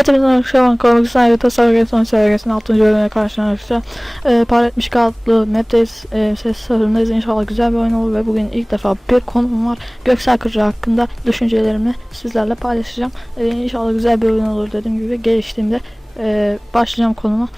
Evet hepinize şu an konuk sahibi Sarıges'in Sarıges'in 6. bölümüne karşılaştık. Ee, Paletmiş Kağıtlı map'teyiz. Ee, ses sahurundayız. İnşallah güzel bir oyun olur ve bugün ilk defa bir konum var. Göksel Kırcı hakkında düşüncelerimi sizlerle paylaşacağım. Ee, inşallah güzel bir oyun olur dediğim gibi geliştiğimde e, başlayacağım konuma.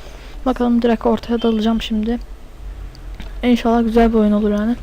Bakalım direkt ortaya dalacağım şimdi. İnşallah güzel bir oyun olur yani.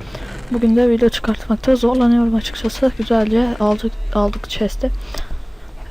Bugün de video çıkartmakta zorlanıyorum açıkçası. Güzelce aldık aldık chest'i.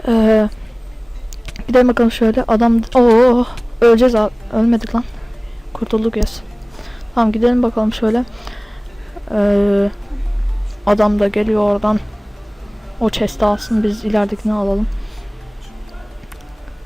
Ee, Gidelim bakalım şöyle. Adam Oo öleceğiz abi. Ölmedik lan. Kurtulduk yes. Tamam gidelim bakalım şöyle. Ee, adam da geliyor oradan. O chest'i alsın biz ileridekini alalım.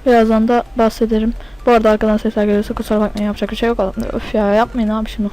Birazdan da bahsederim. Bu arada arkadan sesler geliyorsa kusura bakmayın yapacak bir şey yok. Öf ya yapmayın abi şunu.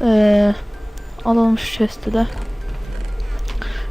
Ee, alalım şu chest'i de.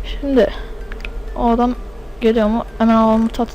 Şimdi o adam Geliyor mu? Hemen alalım tat.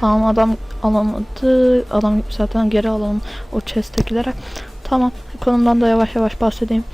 Tamam adam alamadı. Adam zaten geri alalım o chest'tekilere. Tamam. Konumdan da yavaş yavaş bahsedeyim.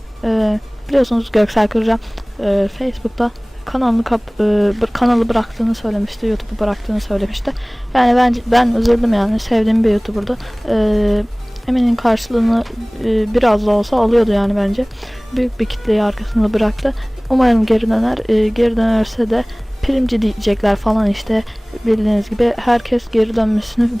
Ee, biliyorsunuz Göksel Kırca e, Facebook'ta kanalını kap e, kanalı bıraktığını söylemişti. YouTube'u bıraktığını söylemişti. Yani ben ben üzüldüm yani. Sevdiğim bir YouTuber'dı. Ee, eminim karşılığını e, biraz da olsa alıyordu yani bence. Büyük bir kitleyi arkasında bıraktı. Umarım geri döner. Ee, geri dönerse de primci diyecekler falan işte bildiğiniz gibi herkes geri dönmesini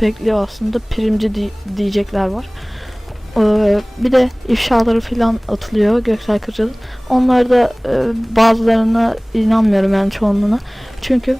bekliyor aslında primci di- diyecekler var. Ee, bir de ifşaları falan atılıyor Göksel Kırca'nın. Onlar da e, bazılarına inanmıyorum yani çoğunluğuna. Çünkü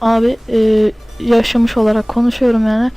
abi e, yaşamış olarak konuşuyorum yani.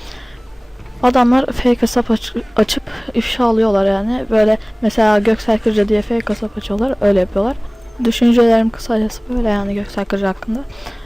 Adamlar fake hesap aç- açıp ifşa alıyorlar yani. Böyle mesela Göksel Kırca diye fake hesap açıyorlar. Öyle yapıyorlar. Düşüncelerim kısacası böyle yani Göksel Kırcı hakkında.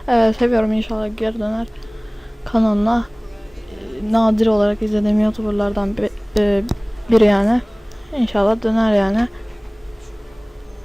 Evet seviyorum inşallah geri döner kanalına. Nadir olarak izlediğim youtuberlardan e, biri yani. İnşallah döner yani.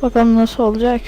Bakalım nasıl olacak.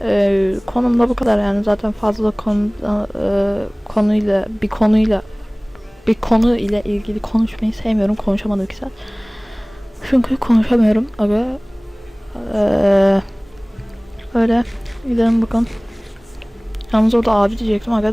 E, konum da bu kadar yani zaten fazla konu, e, konuyla bir konuyla bir konu ile ilgili konuşmayı sevmiyorum. Konuşamadım iki saat. Çünkü konuşamıyorum. Aga. Eee Öyle gidelim bakalım. Yalnız orada abi diyecektim. Aga,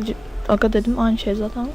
aga dedim aynı şey zaten.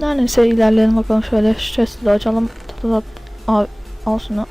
Neredeyse ilerleyelim bakalım şöyle. Şu chest'i de açalım. Tat tat. Abi, al şunu.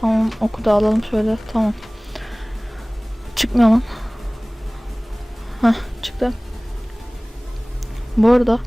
Tamam oku da alalım şöyle. Tamam. Çıkmıyor lan. Heh çıktı. Bu arada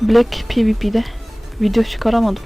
Black PvP'de video çıkaramadım.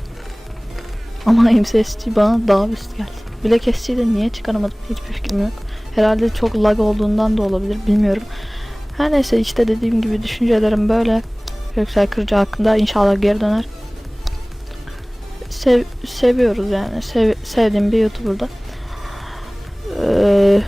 Ama MCSG bana daha üst geldi. Black SG'de niye çıkaramadım hiçbir fikrim yok. Herhalde çok lag olduğundan da olabilir bilmiyorum. Her neyse işte dediğim gibi düşüncelerim böyle. Göksel Kırcı hakkında inşallah geri döner. Sev, seviyoruz yani. Sev, sevdiğim bir YouTuber'da. Ee,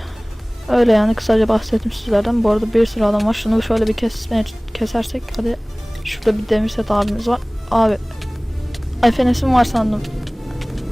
öyle yani kısaca bahsettim sizlerden. Bu arada bir sürü adam var. Şunu şöyle bir kesmeye kesersek. Hadi şurada bir demir set abimiz var. Abi. FNS'im var sandım.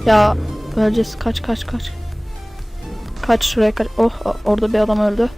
Ya öleceğiz. Kaç kaç kaç. Kaç şuraya kaç. Oh orada bir adam öldü.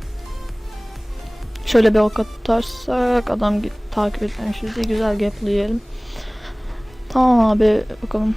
Şöyle bir ok atarsak adam takip etmemişiz diye güzel gapleyelim. Tamam abi bakalım.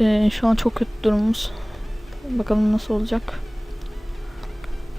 Ee, şu an çok kötü durumumuz. Bakalım nasıl olacak.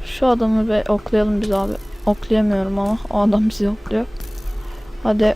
Şu adamı bir oklayalım biz abi. Oklayamıyorum ama o adam bizi okluyor. Hadi.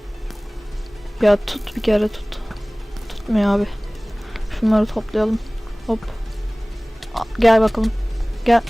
Ya tut bir kere tut. Tutmuyor abi. Şunları toplayalım. Hop. Gel bakalım. Gel.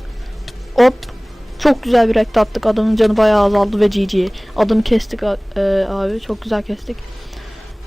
Hop. Çok güzel bir rekt attık. Adamın canı bayağı azaldı ve GG. Adamı kestik e, abi. Çok güzel kestik.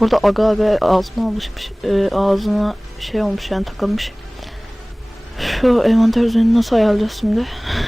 Burada aga aga ağzıma alışmış. e, ağzına şey olmuş yani takılmış. Şu envanter üzerini nasıl ayarlayacağız şimdi?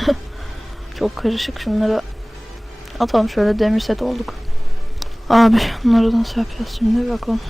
Çok karışık. Şunları atalım şöyle demir set olduk. Abi bunları nasıl yapacağız şimdi bakalım.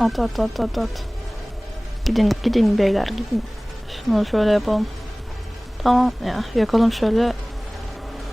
At at at at at. Gidin gidin beyler gidin. Şunu şöyle yapalım. Tamam ya yakalım şöyle.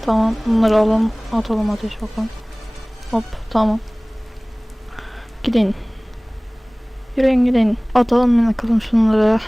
Tamam bunları alalım atalım ateş bakalım. Hop tamam. Gidin. Yürüyün gidin. Atalım yakalım şunları.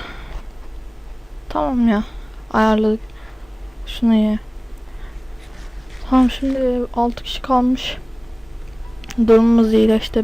Tamam ya. Ayarladık. Şunu ye. Tamam şimdi 6 kişi kalmış. Durumumuz iyileşti.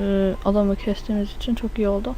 Ee, adamı kestiğimiz için çok iyi oldu.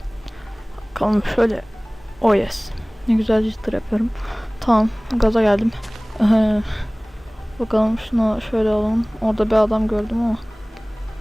Bakalım şöyle. Oh yes. Ne güzel jitter yapıyorum. Tamam. Gaza geldim. Bakalım şunu şöyle alalım. Orada bir adam gördüm ama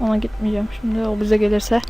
ona gitmeyeceğim şimdi. O bize gelirse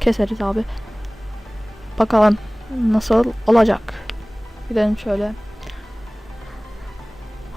keseriz abi. Bakalım nasıl olacak. Gidelim şöyle.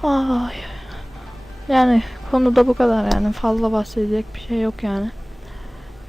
Ay. Yani konuda bu kadar yani fazla bahsedecek bir şey yok yani.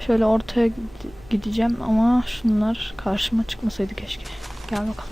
Şöyle ortaya gid- gideceğim ama şunlar karşıma çıkmasaydı keşke. Gel bakalım.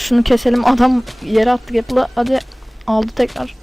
Şunu keselim. Adam yere attı Gapple. Hadi aldı tekrar.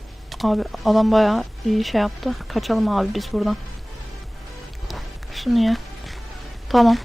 Abi adam bayağı iyi şey yaptı. Kaçalım abi biz buradan. Şunu ye. Tamam.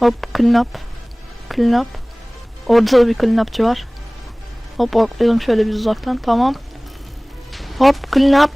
Hop clean up. Clean up. Orada da bir clean upçı var. Hop oklayalım şöyle biz uzaktan. Tamam. Hop clean up.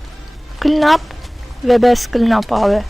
Clean up. Ve best clean up abi.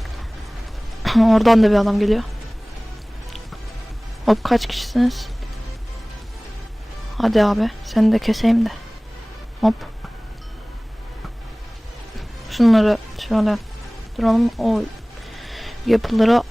Oradan da bir adam geliyor. Hop kaç kişisiniz? Hadi abi seni de keseyim de. Hop. Şunları şöyle duralım. O yapıları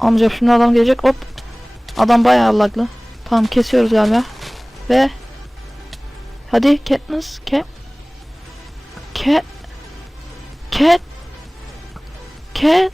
amca şimdi adam gelecek. Hop. Adam bayağı laglı. Tamam kesiyoruz galiba. Ve hadi Katniss Cat Cat Cat Cat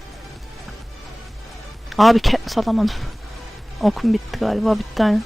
Abi Katniss atamadım. Okum bitti galiba bitti aynen.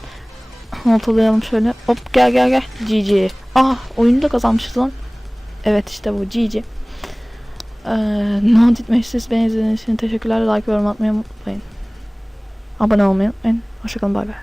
Ortalayalım şöyle. Hop gel gel gel. GG. Ah oyunu da kazanmışız lan. Evet işte bu GG. Ee, Not etmeyi beni izlediğiniz için teşekkürler. Like ve yorum atmayı unutmayın. Abone olmayı unutmayın. Hoşçakalın bay bay.